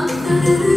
I'm